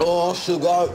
Oh, I should go.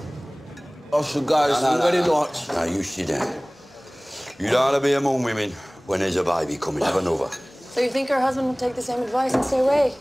I should go. It's No, no, very no. nice. Now, you sit down. You don't want to be among women when there's a baby coming. Have another. So you think her husband would take the same advice and stay away?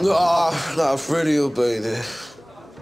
No, no, Freddie will be there.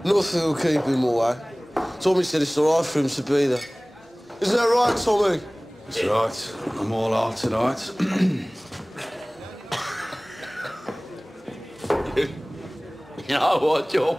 Nothing will keep him away. Tommy said it's all right for him to be there. Isn't that right, Tommy? That's right. I'm all out tonight. You know what, John?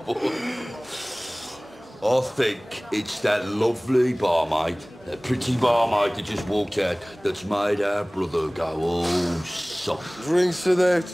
I think it's that lovely barmaid, that pretty barmaid that just walked out, that's made our brother go all soft. Drinks for that.